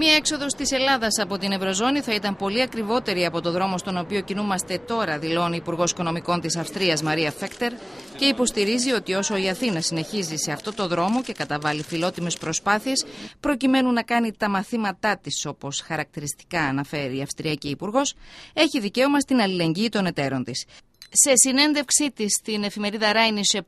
Μία έξοδος της Ελλάδας από την Ευρωζώνη θα ήταν πολύ ακριβότερη από το δρόμο στον οποίο κινούμαστε τώρα, δηλώνει η Υπουργός Οικονομικών της Αυστρίας Μαρία Φέκτερ και υποστηρίζει ότι όσο η Αθήνα συνεχίζει σε αυτό το δρόμο και καταβάλει φιλότιμες προσπάθειες προκειμένου να κάνει τα μαθήματά της, όπως χαρακτηριστικά αναφέρει η Αυστριακή Υπουργός, έχει δικαίωμα στην αλληλεγγύη των εταίρων της. Σε συνέντευξή της στην εφημερίδα Ράινι σε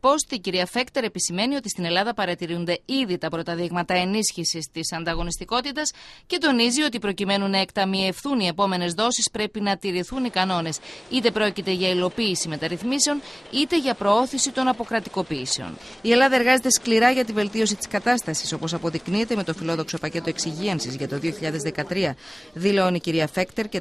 Post, η κυρία Φέκτερ επισημαίνει ότι στην Ελλάδα παρατηρούνται ήδη τα πρώτα δείγματα ενίσχυσης της ανταγωνιστικότητας και τονίζει ότι προκειμένου να εκταμιευθούν οι επόμενες δόσεις πρέπει να τηρηθούν οι κανόνες. Είτε πρόκειται για υλοποίηση μεταρρυθμίσεων, είτε για προώθηση των αποκρατικοποιήσεων. Η Ελλάδα εργάζεται σκληρά για τη βελτίωση της κατάστασης, όπως αποδεικνύεται με το φιλόδοξο πακέτο εξυγίανσης για το 2013, δηλώνει η κυρία Φέκτερ και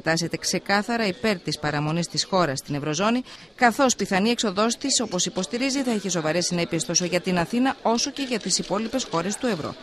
τάσεται ξεκάθαρα υπέρ της παραμονής της χώρας στην Ευρωζώνη καθώς πιθανή έξοδό της, όπως υποστηρίζει, θα έχει σοβαρές συνέπειες τόσο για την Αθήνα όσο και για τις υπόλοιπες χώρες του ευρώ.